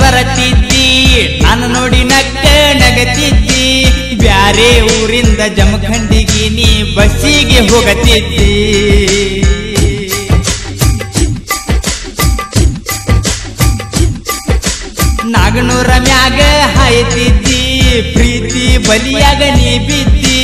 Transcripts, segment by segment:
ಬರತಿದ್ದಿ ನಾನು ನೋಡಿ ನಕ್ಕ ನಗತಿದ್ದಿ. ಬ್ಯಾರೆ ಊರಿಂದ ಜಮಖಂಡಿಗೆ ನೀ ಬಸ್ಸಿಗೆ ಹೋಗತಿದ್ದಿ. ನಾಗನೂರ ಮ್ಯಾಗ ಹಾಯ್ತಿದ್ದಿ, ಪ್ರೀತಿ ಬಲಿಯಾಗ ನೀ ಬಿದ್ದಿ.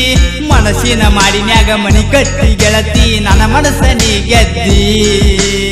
ಮನಸ್ಸಿನ ಮಾಡಿನ್ಯಾಗ ಮನಿ ಕಟ್ಟಿ ಗೆಳತಿ, ನನ್ನ ಮನಸ್ಸ ನೀ ಗೆದ್ದಿ.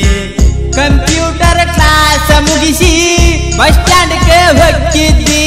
ಬಸ್ ಸ್ಟ್ಯಾಂಡ್ಗೆ ಹೊಕ್ಕಿದ್ದಿ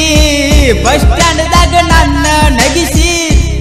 ಬಸ್ ಸ್ಟ್ಯಾಂಡ್ದಾಗ ನನ್ನ ನಗಿಸಿ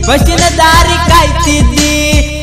ಬಸ್ಸಿನ ದಾರಿ ಕಾಯ್ತಿದ್ದಿ.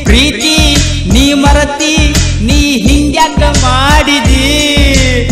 ಪ್ರೀತಿ, ನೀ ಮರತಿ, ನೀ ಹಿಂಗ್ಯಾಕ ಮಾಡಿದಿ.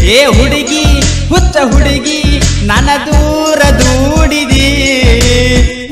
ಏ ಹುಡುಗಿ ಹುಚ್ಚ ಹುಡುಗಿ, ನನ್ನ ದೂರ ದೂಡಿದಿ.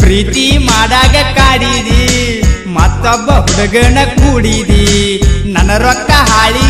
ಪ್ರೀತಿ ಮಾಡಾಗ ಕಾಡಿದಿ. ಮತ್ತೊಬ್ಬ ಹುಡುಗನ ಕೂಡಿದಿ. ನನ್ನ ರೊಕ್ಕ ಹೃದಯ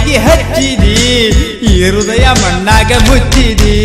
ಮಣ್ಣಾಗ ಮುಚ್ಚಿದೀ.